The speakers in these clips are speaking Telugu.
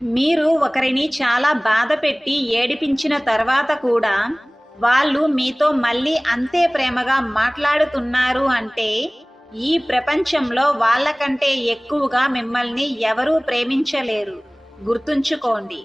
మీరు ఒకరిని చాలా బాధ పెట్టి ఏడిపించిన తర్వాత కూడా వాళ్ళు మీతో మళ్ళీ అంతే ప్రేమగా మాట్లాడుతున్నారు అంటే ఈ ప్రపంచంలో వాళ్ళకంటే ఎక్కువగా మిమ్మల్ని ఎవరూ ప్రేమించలేరు. గుర్తుంచుకోండి.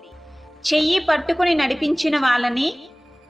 చెయ్యి పట్టుకుని నడిపించిన వాళ్ళని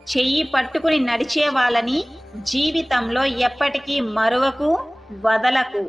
చెయ్యి పట్టుకుని నడిచే వాళ్ళని జీవితంలో ఎప్పటికీ మరువకు వదలకు.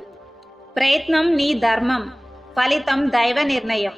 ప్రయత్నం నీ ధర్మం. ఫలితం దైవ నిర్ణయం.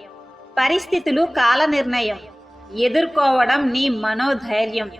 పరిస్థితులు కాల నిర్ణయం ఎదుర్కోవడం నీ మనోధైర్యం.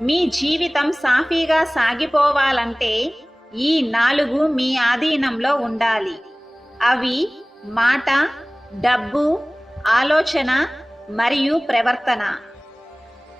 మీ జీవితం సాఫీగా సాగిపోవాలంటే ఈ నాలుగు మీ ఆధీనంలో ఉండాలి. అవి మాట డబ్బు ఆలోచన మరియు ప్రవర్తన.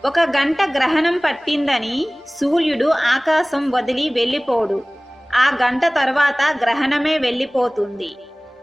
ఒక గంట గ్రహణం పట్టిందని సూర్యుడు ఆకాశం వదిలి వెళ్ళిపోడు. ఆ గంట తర్వాత గ్రహణమే వెళ్ళిపోతుంది.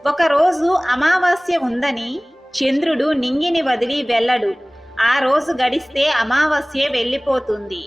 ఒకరోజు అమావాస్య ఉందని చంద్రుడు నింగిని వదిలి వెళ్ళడు. ఆ రోజు గడిస్తే అమావాస్య వెళ్ళిపోతుంది.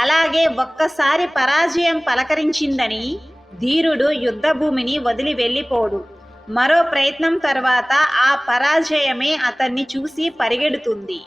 అలాగే ఒక్కసారి పరాజయం పలకరించిందని ధీరుడు యుద్ధభూమిని వదిలి వెళ్ళిపోడు. మరో ప్రయత్నం తర్వాత ఆ పరాజయమే అతన్ని చూసి పరిగెడుతుంది.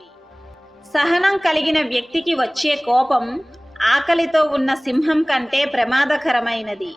సహనం కలిగిన వ్యక్తికి వచ్చే కోపం ఆకలితో ఉన్న సింహం కంటే ప్రమాదకరమైనది.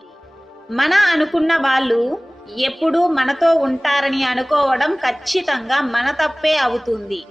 మన అనుకున్న వాళ్ళు ఎప్పుడూ మనతో ఉంటారని అనుకోవడం ఖచ్చితంగా మన తప్పే అవుతుంది.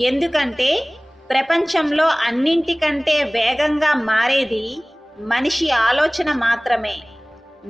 ఎందుకంటే ప్రపంచంలో అన్నింటికంటే వేగంగా మారేది మనిషి ఆలోచన మాత్రమే.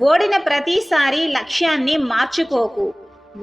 ఓడిన ప్రతిసారి లక్ష్యాన్ని మార్చుకోకు.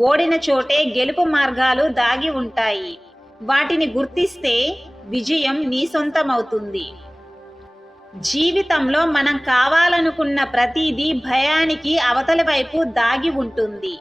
ఓడిన చోటే గెలుపు మార్గాలు దాగి ఉంటాయి. వాటిని గుర్తిస్తే విజయం నీ సొంతమవుతుంది. జీవితంలో మనం కావాలనుకున్న ప్రతిదీ భయానికి అవతలి వైపు దాగి ఉంటుంది.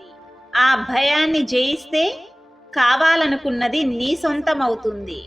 ఆ భయాన్ని జయిస్తే కావాలనుకున్నది నీ సొంతమవుతుంది.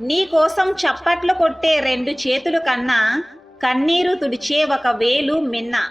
నీ కోసం చప్పట్లు కొట్టే రెండు చేతులు కన్నా కన్నీరు తుడిచే ఒక వేలు మిన్న.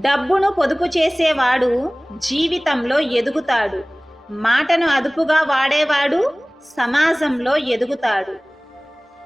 డబ్బును పొదుపు చేసేవాడు జీవితంలో ఎదుగుతాడు. మాటను అదుపుగా వాడేవాడు సమాజంలో ఎదుగుతాడు.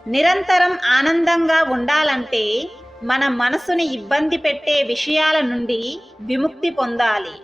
నిరంతరం ఆనందంగా ఉండాలంటే మన మనసుని ఇబ్బంది పెట్టే విషయాల నుండి విముక్తి పొందాలి.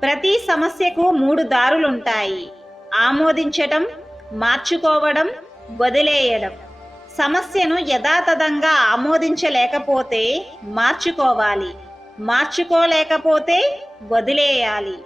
ప్రతి సమస్యకు మూడు దారులుంటాయి. ఆమోదించటం మార్చుకోవడం వదిలేయడం. సమస్యను యథాతథంగా ఆమోదించలేకపోతే మార్చుకోవాలి. మార్చుకోలేకపోతే వదిలేయాలి.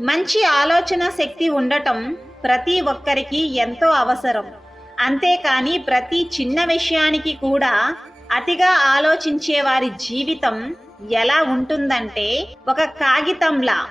మంచి ఆలోచన శక్తి ఉండటం ప్రతి ఒక్కరికి ఎంతో అవసరం. అంతేకాని ప్రతి చిన్న విషయానికి కూడా అతిగా ఆలోచించే వారి జీవితం ఎలా ఉంటుందంటే ఒక కాగితంలా.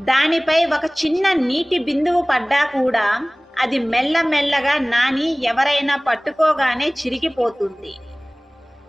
దానిపై ఒక చిన్న నీటి బిందువు పడ్డా కూడా అది మెల్లమెల్లగా నాని ఎవరైనా పట్టుకోగానే చిరిగిపోతుంది.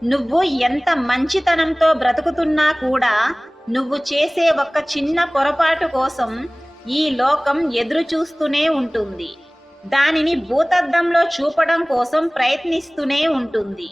నువ్వు ఎంత మంచితనంతో బ్రతుకుతున్నా కూడా నువ్వు చేసే ఒక చిన్న పొరపాటు కోసం ఈ లోకం ఎదురు చూస్తూనే ఉంటుంది. దానిని భూతద్దంలో చూపడం కోసం ప్రయత్నిస్తూనే ఉంటుంది.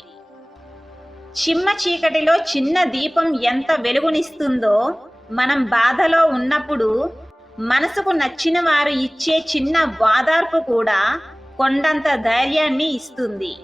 చిమ్మ చీకటిలో చిన్న దీపం ఎంత వెలుగునిస్తుందో మనం బాధలో ఉన్నప్పుడు మనసుకు నచ్చిన వారు ఇచ్చే చిన్న వాదార్పు కూడా కొండంత ధైర్యాన్ని ఇస్తుంది.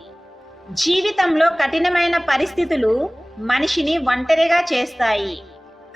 జీవితంలో కఠినమైన పరిస్థితులు మనిషిని ఒంటరిగా చేస్తాయి.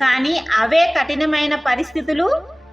కానీ అవే కఠినమైన పరిస్థితులు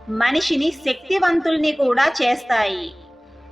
మనిషిని శక్తివంతుల్ని కూడా చేస్తాయి.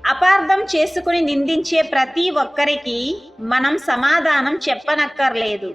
అపార్థం చేసుకుని నిందించే ప్రతి ఒక్కరికి మనం సమాధానం చెప్పనక్కర్లేదు.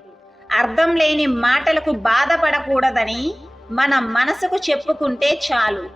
అర్థం లేని మాటలకు బాధపడకూడదని మన మనసుకు చెప్పుకుంటే చాలు.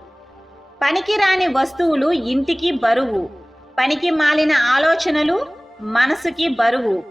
పనికిరాని వస్తువులు ఇంటికి బరువు. పనికి మాలిన ఆలోచనలు మనసుకి బరువు.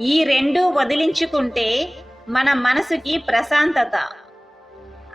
ఈ రెండు వదిలించుకుంటే మన మనసుకి ప్రశాంతత.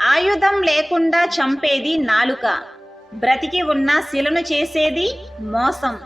ఆయుధం లేకుండా చంపేది నాలుక. బ్రతికి ఉన్న శిలను చేసేది మోసం.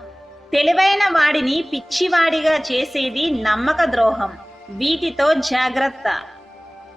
తెలివైన వాడిని పిచ్చివాడిగా చేసేది నమ్మక ద్రోహం. వీటితో జాగ్రత్త.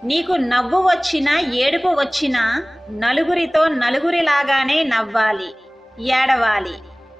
నీకు నవ్వు వచ్చినా ఏడుపు వచ్చినా నలుగురితో నలుగురిలాగానే నవ్వాలి ఏడవాలి.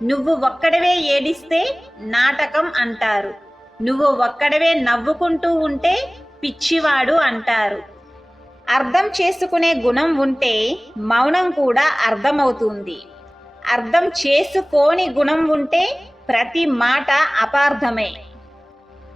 నువ్వు ఒక్కడవే ఏడిస్తే నాటకం అంటారు. నువ్వు ఒక్కడవే నవ్వుకుంటూ ఉంటే పిచ్చివాడు అంటారు. అర్థం చేసుకునే గుణం ఉంటే మౌనం కూడా అర్థమవుతుంది. అర్థం చేసుకోని గుణం ఉంటే ప్రతి మాట అపార్థమే.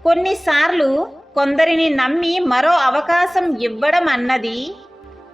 కొన్నిసార్లు కొందరిని నమ్మి మరో అవకాశం ఇవ్వడం అన్నది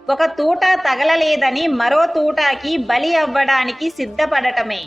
ఒక తూట తగలలేదని మరో తూటాకి బలి అవ్వడానికి సిద్ధపడటమే.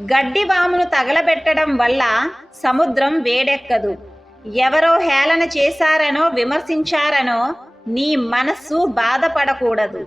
గడ్డి వామును తగలబెట్టడం వల్ల సముద్రం వేడెక్కదు. ఎవరో హేళన చేశారనో విమర్శించారనో నీ మనస్సు బాధపడకూడదు.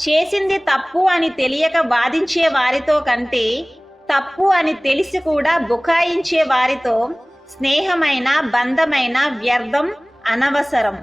చేసింది తప్పు అని తెలియక వాదించే వారితో కంటే తప్పు అని తెలిసి కూడా బుకాయించే వారితో స్నేహమైన బంధమైన వ్యర్థం అనవసరం.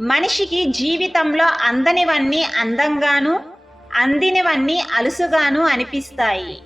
మనిషికి జీవితంలో అందనివన్నీ అందంగాను అందినవన్నీ అలుసుగాను అనిపిస్తాయి.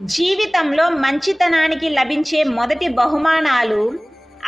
జీవితంలో మంచితనానికి లభించే మొదటి బహుమానాలు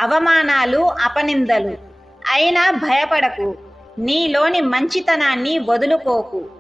అవమానాలు అపనిందలు. అయినా భయపడకు. నీలోని మంచితనాన్ని వదులుకోకు.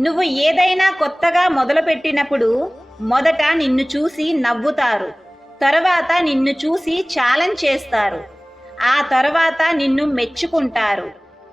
నువ్వు ఏదైనా కొత్తగా మొదలుపెట్టినప్పుడు మొదట నిన్ను చూసి నవ్వుతారు. తరువాత నిన్ను చూసి ఛాలెంజ్ చేస్తారు. ఆ తరువాత నిన్ను మెచ్చుకుంటారు.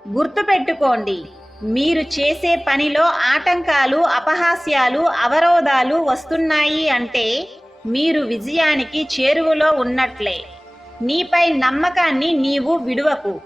గుర్తుపెట్టుకోండి మీరు చేసే పనిలో ఆటంకాలు అపహాస్యాలు అవరోధాలు వస్తున్నాయి అంటే మీరు విజయానికి చేరువలో ఉన్నట్లే. నీపై నమ్మకాన్ని నీవు విడువకు.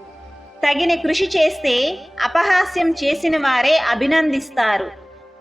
తగిన కృషి చేస్తే అపహాస్యం చేసిన వారే అభినందిస్తారు.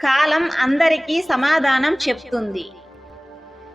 కాలం అందరికీ సమాధానం చెప్తుంది.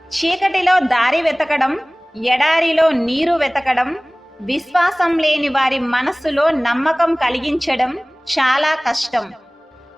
చీకటిలో దారి వెతకడం ఎడారిలో నీరు వెతకడం విశ్వాసం లేని వారి మనస్సులో నమ్మకం కలిగించడం చాలా కష్టం.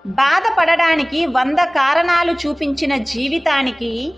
బాధపడడానికి వంద కారణాలు చూపించిన జీవితానికి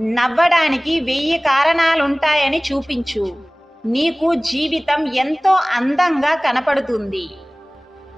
నవ్వడానికి వెయ్యి కారణాలుంటాయని చూపించు. నీకు జీవితం ఎంతో అందంగా కనపడుతుంది.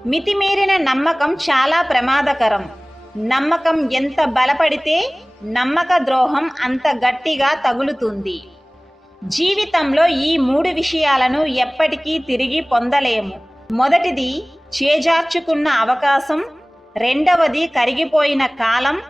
మితిమీరిన నమ్మకం చాలా ప్రమాదకరం. నమ్మకం ఎంత బలపడితే నమ్మక ద్రోహం అంత గట్టిగా తగులుతుంది. జీవితంలో ఈ మూడు విషయాలను ఎప్పటికీ తిరిగి పొందలేము. మొదటిది చేజార్చుకున్న అవకాశం. రెండవది కరిగిపోయిన కాలం.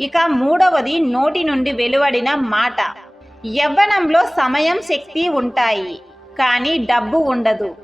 ఇక మూడవది నోటి నుండి వెలువడిన మాట. యవ్వనంలో సమయం శక్తి ఉంటాయి కానీ డబ్బు ఉండదు.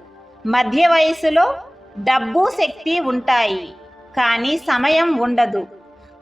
మధ్య వయసులో డబ్బు శక్తి ఉంటాయి కానీ సమయం ఉండదు.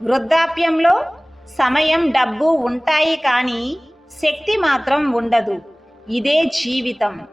వృద్ధాప్యంలో సమయం డబ్బు ఉంటాయి కానీ శక్తి మాత్రం ఉండదు. ఇదే జీవితం.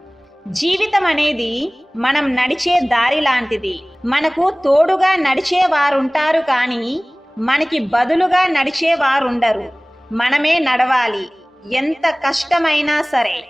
జీవితం అనేది మనం నడిచే దారి లాంటిది. మనకు తోడుగా నడిచే వారుంటారు కానీ మనకి బదులుగా నడిచే వారుండరు. మనమే నడవాలి. ఎంత కష్టమైనా సరే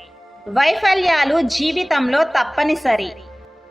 వైఫల్యాలు జీవితంలో తప్పనిసరి.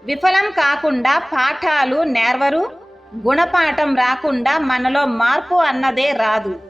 విఫలం కాకుండా పాఠాలు నేర్వరు గుణపాఠం రాకుండా మనలో మార్పు అన్నదే రాదు.